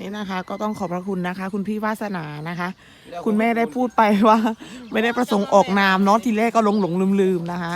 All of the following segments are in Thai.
นี่นะคะ ก็ต้องขอบพระคุณนะคะ คุณพี่วาสนานะคะ คุณแม่ได้พูดไปว่า ไม่ได้ประสงค์ออกนามเนาะทีแรกก็หลงหลงลืมลืมๆนะคะ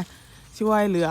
ช่วยเหลือ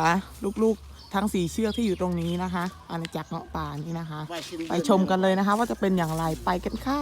ลูกๆทั้งสี่เชือกที่อยู่ตรงนี้นะคะอาณาจักรเงาะป่านี่นะคะ ไปชมกันเลยนะคะ ว่าจะเป็นอย่างไรไปกันค่ะ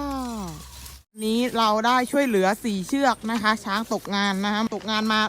วันนี้เราได้ช่วยเหลือสี่เชือกนะคะ ช้างตกงานนะคะตกงานมา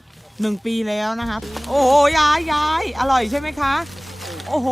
หนึ่งปีแล้วนะคะ โอ้โหยายยายอร่อยใช่ไหมคะ โอ้โห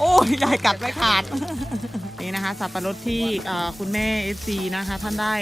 โอ้ยยายกัดไม่ขาด นี่นะคะ สับปะรดที่เอ่อคุณแม่เอฟซีนะคะ ท่านได้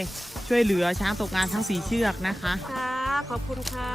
ช่วยเหลือช้างตกงานทั้งสี่เชือกนะคะ ค่ะ ขอบคุณค่ะ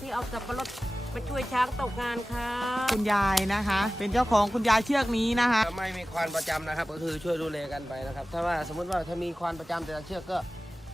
ที่เอาสับปะรดไปช่วยช้างตกงานค่ะ คุณยายนะคะ เป็นเจ้าของคุณยายเชือกนี้นะคะถ้าไม่มีควานประจำนะครับ ก็คือช่วยดูแลกันไปนะครับ ถ้าว่าสมมติว่าถ้ามีควานประจำแต่ละเชือกก็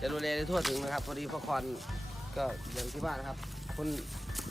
จะดูแลได้ทั่วถึงนะครับ พอดีเพราะควานก็อย่างที่บ้านนะครับ คน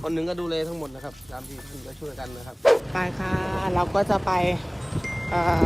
คนหนึ่งก็ดูแลทั้งหมดนะครับตามที่ท่านก็ช่วยกันนะครับ ไปค่ะ เราก็จะไปเอ่อ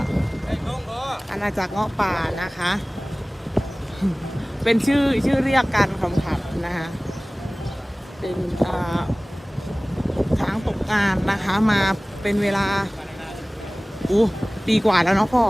อาณาจักรเงาะป่านะคะ เป็นชื่อชื่อเรียกกันคำขับนะคะเป็นเอ่อช้างตกงานนะคะมาเป็นเวลาอู้ปีกว่าแล้วเนาะพ่อ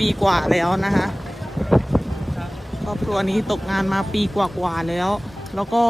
ปีกว่าแล้วนะคะครอบครัวนี้ตกงานมาปีกว่าๆแล้ว แล้วก็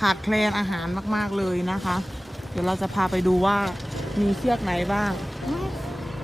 ขาดแคลนอาหารมาก ๆ เลยนะคะ เดี๋ยวเราจะพาไปดูว่ามีเชือกไหนบ้างอืม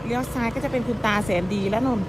เลี้ยวซ้ายก็จะเป็นคุณตาแสนดีแล้วนนท์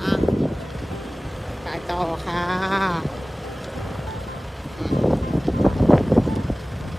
อะไปต่อค่ะ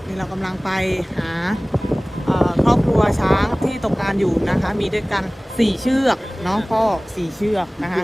นี่เรากำลังไปหาเอ่อครอบครัวช้างที่ตกงานอยู่นะคะ มีด้วยกันสี่เชือกเนาะพ่อสี่เชือกนะคะ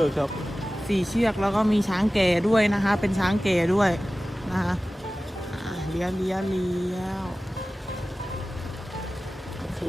สี่เชือกแล้วก็มีช้างแก่ด้วยนะคะ เป็นช้างแก่ด้วย นะคะอ่าเลี้ยวเลี้ยวเลี้ยวโอเค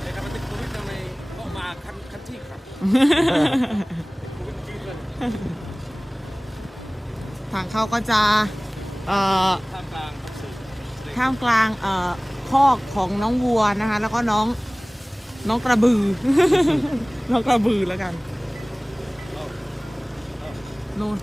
เลยครับมันติดโควิดทำไมก็มาคันคันที่ครับโควิดจีนเลยทางเข้าก็จะ เอ่อท่ามกลางครับสื่อท่ามกลางเอ่อคอกของน้องวัวนะคะ แล้วก็น้องน้องกระบือ น้องกระบือแล้วกันนู่น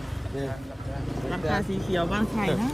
ราคาสีเขียวบ้างไข่นะ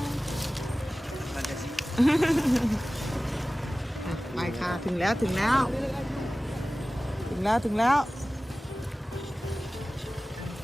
มันจะสิอะไปค่ะถึงแล้วถึงแล้ว ถึงแล้วถึงแล้ว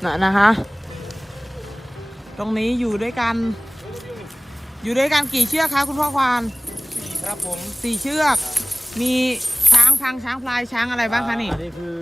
น่ะนะคะ ตรงนี้อยู่ด้วยกัน อยู่ด้วยกันกี่เชือกคะคุณพ่อควานครับผมสี่เชือก มีช้างพังช้างพลายช้างอะไรบ้างคะนี่อันนี้คือ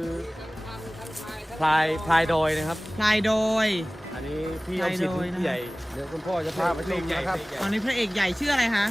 พลายพลายดอยนะครับ พลายโดย อันนี้พี่พอลาอยมโดสินยนะ พี่ใหญ่ เดี๋ยวคุณพ่อจะพาไปชมนะครับตอนนี้พระเอกใหญ่ชื่ออะไรคะ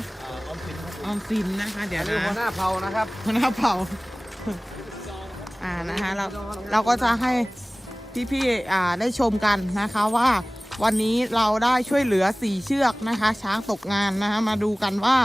ออมสินครับออมสินนะคะ เดี๋ยอัวนนี้หัวหนะน้าเผ่านะครับหัวหน้าเผ่าอ่านะคะเราเราก็จะให้พี่ๆอ่าได้ชมกันนะคะว่า วันนี้เราได้ช่วยเหลือสี่เชือกนะคะ ช้างตกงานนะคะ มาดูกันว่า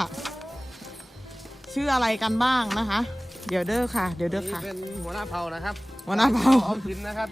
ชื่ออะไรกันบ้างนะคะ เดี๋ยวเด้อค่ะ เดี๋ยวเด้อค่ะเป็นหัวหน้าเผ่านะครับหัวหน้าเผ่า ออมสินนะครับ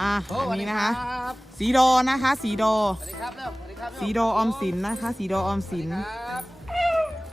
อ่าโอ้อันสวัสดีนี้นะคคะรับสีดอนะคะ สีดอสวัสดีครับเร็วสวัสดีครับเร็วสีดอออมสินนะคะ สีดอออมสินครับ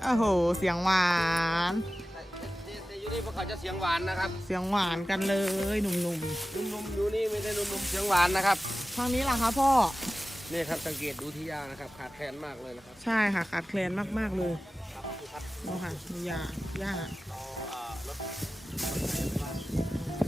โอ้โห เสียงหวานแต่แต่อยู่นี่พวกเขาจะเสียงหวานนะครับเสียงหวานกันเลยหนุ่มหนุ่มๆอยู่นี่ไม่ได้หนุ่มๆเสียงหวานนะครับๆทางนี้ล่ะคะพ่อ นี่ครับสังเกตดูที่ยางนะครับ ขาดแคลนมากเลยนะครับใช่ค่ะขาดแคลนมากๆเลยนี่ค่ะมียาย่า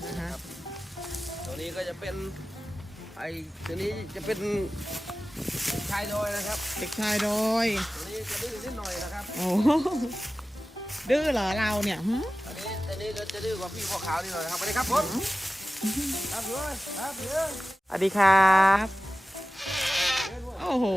นะคะตัวนี้ก็จะเป็นไอ้ตัวนี้จะเป็นชายดอยนะครับเด็กชายโดยตัวนี้จะดื้อนิดหน่อยนะครับโอ้โหดื้อเหรอเราเนี่ยหึอันนี้อันนี้ก็จะดื้อกว่าพี่พ่อขาวนิดหน่อยนะครับสวัสดีครับผมครับเลยครับเลยสวัสดีครับ โอ้โห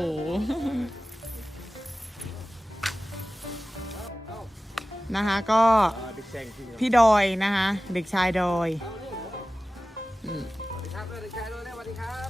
นะคะก็บิ๊กแซงที่นี่พี่ดอยนะคะ เด็กชายดอยอืมสวัสดีครับเด็กชายดอยสวัสดีครับ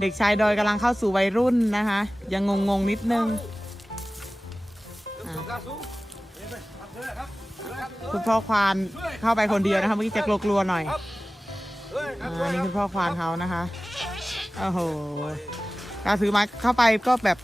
เด็กชายดอยกำลังเข้าสู่วัยรุ่นนะคะ ยังงงๆนิดนึงลูกสุกครับสุกนี่ไปครับเลยครับครับคุณพ่อควานเข้าไปคนเดียวนะคะเมื่อกี้จะกลัวๆหน่อยเฮ้ยครับอ่านี่คุณพ่อควานเขานะคะ โอ้โห การถือไม้เข้าไปก็แบบ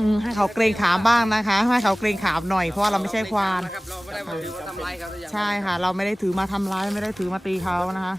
อืมให้เขาเกรงขามบ้างนะคะ ให้เขาเกรงขามหน่อย เพราะว่าเราไม่ใช่ควาน นะครับเราไม่ได้มาถือว่าทำร้ายเขาแต่อย่างใดใช่ค่ะ เราไม่ได้ถือมาทำร้ายไม่ได้ถือมาตีเขานะคะ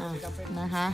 อะนะคะ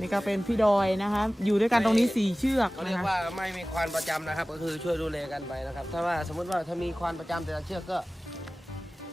นี่ก็เป็นพี่ดอยนะคะ อยู่ด้วยกันตรงนี้สี่เชือกเขาเรีนะยกคะว่าไม่มีควานประจำนะครับ ก็คือช่วยดูแลกันไปนะครับ ถ้าว่าสมมติว่าถ้ามีควานประจำแต่ละเชือกก็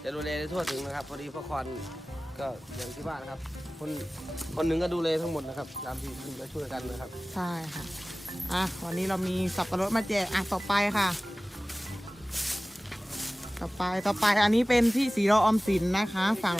จะดูแลได้ทั่วถึงนะครับพอดีพ่อควาน ก็อย่างที่บ้านนะครับ คนคนหนึ่งก็ดูแลทั้งหมดนะครับตามที่คุณจะช่วยกันนะครับใช่ค่ะ อะ วันนี้เรามีสับปะรดมาแจก อะ ต่อไปค่ะ ต่อไป ต่อไป อันนี้เป็นพี่สีรอออมสินนะคะ ฝั่ง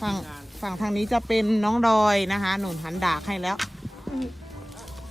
ฝั่ง ฝั่งทางนี้จะเป็นน้องดอยนะคะ หนุนหันดากให้แล้ว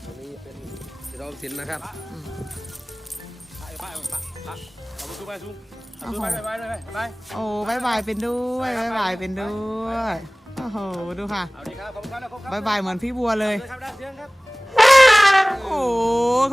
อันนี้เป็นศิลปศิลป์นะครับเอา ไปสู้ไปสู้เอาสู้ไปไปไปไปไปโอ้บายบายเป็นด้วยบายบายเป็นด้วยโอ้โหดูค่ะเอาดีครับขอบคุณครับขอบคุณครับบายบายเหมือนพี่บัวเลย ครับได้เชิญครับโอ้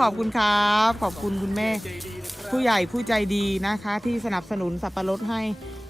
ขอบคุณครับ ขอบคุณคุณแม่ ใจดีนะครับผู้ใหญ่ผู้ใจดีนะคะ ที่สนับสนุนสับปะรดให้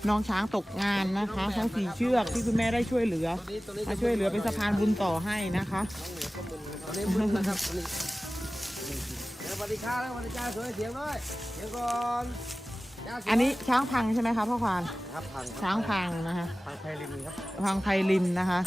น้องช้างตกงานนะคะทั้งสีเชือกที่คุณแม่ได้ช่วยเหลือมาช่วยเหลือเป็นสะพานบุญต่อให้นะคะตัวนี้มึนนะครับตัวนี้ สวัสดีครับสวัสดีจ้าสวยเสียงด้วยเสียงก่อนจ้าเสียงอันนี้ช้างพังใช่ไหมคะพ่อควานครับพังช้างพังนะคะทางไทยริมครับพังไพลินนะคะ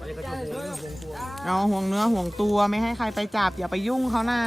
วันนี้ก็ช่วยเหลือเรื่องตัวเอาห่วงเนื้อห่วงตัวไม่ให้ใครไปจับอย่าไปยุ่งเขานะ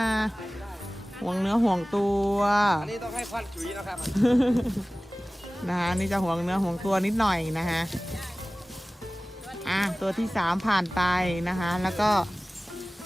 ห่วงเนื้อห่วงตัว อันนี้ต้องให้ควันจุ๋ยนะครับนะคะนี่จะห่วงเนื้อห่วงตัวนิดหน่อยนะคะอะตัวที่สามผ่านไปนะคะ แล้วก็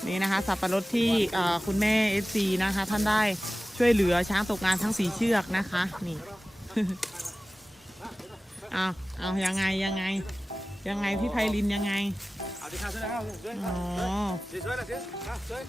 นี่นะคะ สับปะรดที่เอ่อคุณแม่ FC นะคะ ท่านได้ช่วยเหลือช้างตกงานทั้งสีเชือกนะคะ นี่เอาเอายังไงยังไง ยังไงพี่ไพลินยังไงเอาดีครับช่วยนะครับช่วยอ๋อช่วยนะช่วยนะช่วย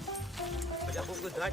จะบุกขึ้นได้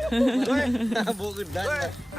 บูขึ้นได้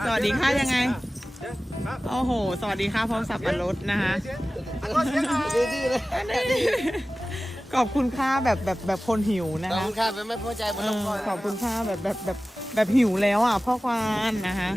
สวัสดีค่ะยังไงครับโอ้โห สวัสดีค่ะพร้อมสับปะรดนะคะ ขอบคุณค่าแบบแบบแบบคนหิวนะขอบคะคุณครับไม่พอใจบนเอน้องอพลอยขอบคุณค่าแบบแบบแบบแบบหิวแล้วอะพ่อควานนะคะ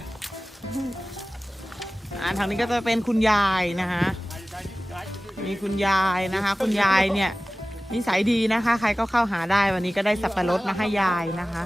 อ่าทางนี้ก็จะเป็นคุณยายนะคะมีคุณยายนะคะ คุณยายเนี่ยนิสัยดีนะคะ ใครก็เข้าหาได้วันนี้ก็ได้สับปะรดมาให้ยายนะคะ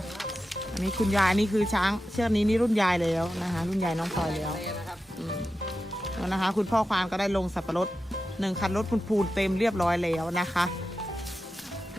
อันนี้คุณยายอันนี่คือช้างเชือกนี้นี่รุ่นยายแล้วนะคะ รุ่นยายน้องพลอยแล้วนะครับอืมแล้วนะคะคุณพ่อควานก็ได้ลงสับปะรดหนึ่งคันรถพูนๆเต็มเรียบร้อยแล้วนะคะ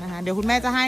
นะคะ เดี๋ยวคุณแม่จะให้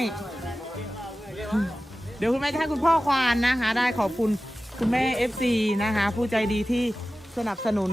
เดี๋ยวคุณแม่จะให้คุณพ่อควานนะคะ ได้ขอบคุณคุณแม่ FC นะคะ ผู้ใจดีที่สนับสนุน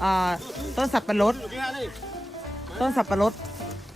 เอ่อต้นสับปะรด ต้นสับปะรด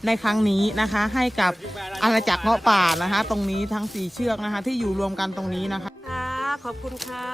ในครั้งนี้นะคะ ให้กับอาณาจักรเงาะป่านะคะ ตรงนี้ทั้งสี่เชือกนะคะ ที่อยู่รวมกันตรงนี้นะคะค่ะขอบคุณค่ะ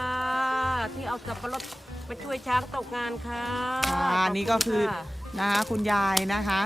ที่เอาสับปะรดไปช่วยช้างตกงานค่ะอ่าขบณนี่ก็คือะนะคะคุณยายนะคะ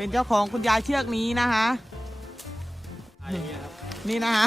เป็นเจ้าของคุณยายเชือกนี้นะคะนี่นะคะ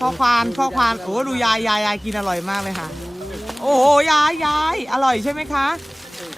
พ่อควานพ่อควานโอ้ดูยายยายยายกินอร่อยมากเลยค่ะ โอ้โหยายยายอร่อยใช่ไหมคะ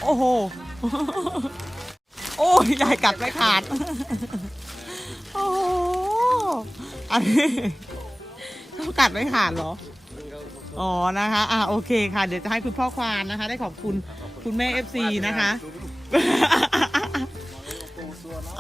โอ้โหโอ้ยยายกัดไม่ขาดโอ้โหอันนี้เขากัดไม่ขาดเหรออ๋อนะคะอะโอเคค่ะ เดี๋ยวจะให้คุณพ่อควานนะคะ ได้ขอบคุณคุณแม่ FC นะคะ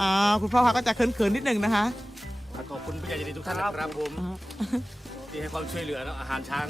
อ่าคุณพ่อควานก็จะเขินๆนิดนึงนะคะ ขอบคุณผู้ใหญ่ใจดีทุกท่านนะครับผมอ่าที่ให้ความช่วยเหลือเนาะอาหารช้าง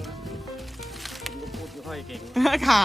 ผมก็พูดไม่ค่อยเก่งค่ะ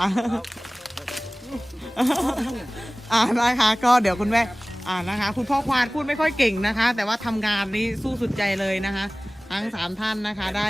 อ่านะคะก็เดี๋ยวคุณแม่อ่านะคะ คุณพ่อควานพูดไม่ค่อยเก่งนะคะ แต่ว่าทำงานนี้สู้สุดใจเลยนะคะ ทั้งสามท่านนะคะได้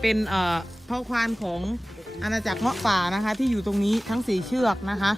เป็นเอ่อพ่อควานของอาณาจักรเงาะป่านะคะ ที่อยู่ตรงนี้ทั้งสี่เชือกนะคะ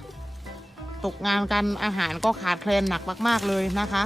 ตกงานกันอาหารก็ขาดแคลนหนักมาก ๆเลยนะคะ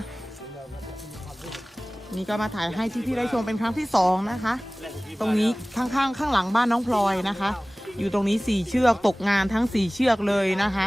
นี่ก็มาถ่ายให้ที่พี่ได้ชมเป็นครั้งที่สองนะคะ ตรงนี้ข้างๆข้างหลังบ้านน้องพลอยนะคะ อยู่ตรงนี้สี่เชือกตกงานทั้งสี่เชือกเลยนะคะ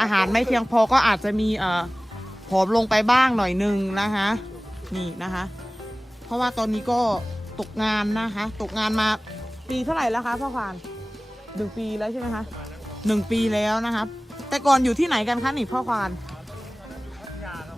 อาหารไม่เพียงพอก็อาจจะมีเอ่อผอมลงไปบ้างหน่อยหนึงนะคะ นี่นะคะ เพราะว่าตอนนี้ก็ตกงานนะคะ ตกงานมาปีเท่าไหร่แล้วคะพ่อควานหนึ่งปีแล้วใช่ไหมคะหนึ่งปีแล้วนะคะ แต่ก่อนอยู่ที่ไหนกันคะนี่พ่อควาน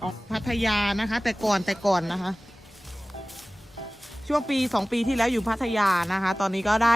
อ๋อพัทยานะคะ แต่ก่อนแต่ก่อนนะคะ ช่วงปีสองปีที่แล้วอยู่พัทยานะคะ ตอนนี้ก็ได้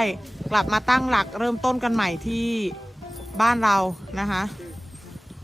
กลับมาตั้งหลักเริ่มต้นกันใหม่ที่บ้านเรานะคะ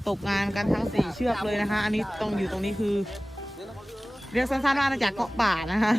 ตกงานกันทั้งสี่เชือกเลยนะคะ อันนี้ตรงอยู่ตรงนี้คือ เรียกสั้นๆว่าอาณาจักรเกาะป่านะคะ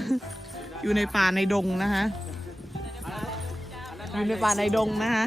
อยู่ในป่าในดงนะคะอยู่ในป่าในดงนะคะ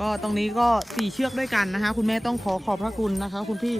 ก็ตรงนี้ก็สี่เชือกด้วยกันนะคะ คุณแม่ต้องขอขอบพระคุณนะคะ คุณพี่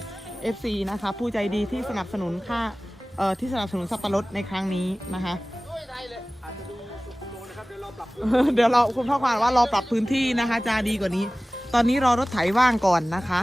FC นะคะ ผู้ใจดีที่สนับสนุนค่าเอ่อที่สนับสนุนสับปะรดในครั้งนี้นะคะ เดี๋ยวเราคุณพ่อควานว่ารอปรับพื้นที่นะคะ จะดีกว่านี้ ตอนนี้รอรถไถว่างก่อนนะคะ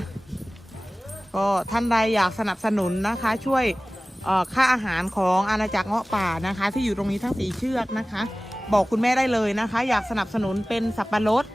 ก็ท่านใดอยากสนับสนุนนะคะ ช่วยเอ่อค่าอาหารของอาณาจักรเงาะป่านะคะ ที่อยู่ตรงนี้ทั้งสีเชือกนะคะ บอกคุณแม่ได้เลยนะคะ อยากสนับสนุนเป็นสับปะรด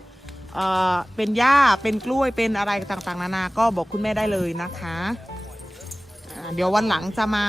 เป็นหญ้าเป็นกล้วยเป็นอะไรต่างๆ นานา ก็บอกคุณแม่ได้เลยนะคะเดี๋ยววันหลังจะมา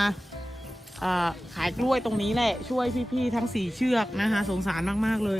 ขายกล้วยตรงนี้แหละ ช่วยพี่ๆทั้งสี่เชือกนะคะ สงสารมากๆเลย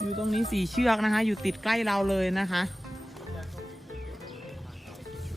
อยู่ตรงนี้สี่เชือกนะคะ อยู่ติดใกล้เราเลยนะคะ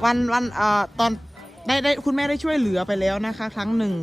วันวันเอ่อตอนได้ได้คุณแม่ได้ช่วยเหลือไปแล้วนะคะ ครั้งหนึ่ง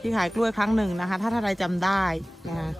ที่ขายกล้วยครั้งหนึ่งนะคะ ถ้าท่านใดจำได้นะคะ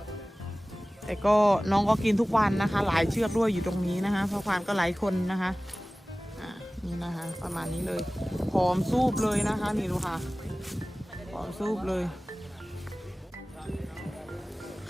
แต่ก็น้องก็กินทุกวันนะคะ หลายเชือกด้วยอยู่ตรงนี้นะคะเพราะความก็หลายคนนะคะอ่านี่นะคะ ประมาณนี้เลยผอมซูบเลยนะคะนี่ดูค่ะผอมซูบเลย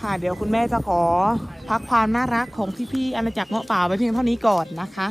ค่ะเดี๋ยวคุณแม่จะขอพักความน่ารักของพี่ๆอาณาจักรเงาะป่าไว้เพียงเท่านี้ก่อนนะคะ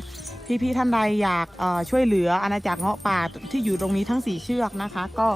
พี่ๆท่านใดอยากช่วยเหลืออาณาจักรเงาะป่าที่อยู่ตรงนี้ทั้งสี่เชือกนะคะ ก็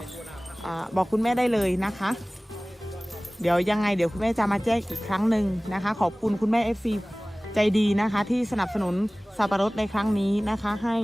บอกคุณแม่ได้เลยนะคะ เดี๋ยวยังไงเดี๋ยวคุณแม่จะมาแจ้งอีกครั้งหนึ่งนะคะ ขอบคุณคุณแม่ FC ใจดีนะคะ ที่สนับสนุนสับปะรดในครั้งนี้นะคะ ให้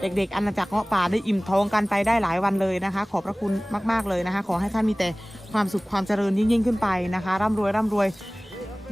เด็กๆอาณาจักรเงาะป่าได้อิ่มท้องกันไปได้หลายวันเลยนะคะ ขอบพระคุณมากๆเลยนะคะ ขอให้ท่านมีแต่ความสุขความเจริญยิ่งๆขึ้นไปนะคะร่ำรวยร่ำรวย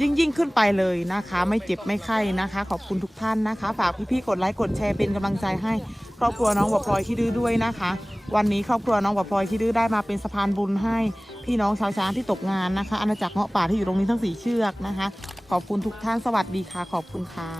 ยิ่งยิ่งขึ้นไปเลยนะคะ ไม่เจ็บไม่ไข้นะคะ ขอบคุณทุกท่านนะคะ ฝากพี่ๆกดไลค์กดแชร์เป็นกำลังใจให้ ครอบครัวน้องบัวพลอยที่ดื้อด้วยนะคะ วันนี้ครอบครัวน้องบัวพลอยที่ดื้อได้มาเป็นสะพานบุญให้พี่น้องชาวช้างที่ตกงานนะคะอาณาจักรเงาะป่าที่อยู่ตรงนี้ทั้งสี่เชือกนะคะ ขอบคุณทุกท่านสวัสดีค่ะ ขอบคุณค่ะ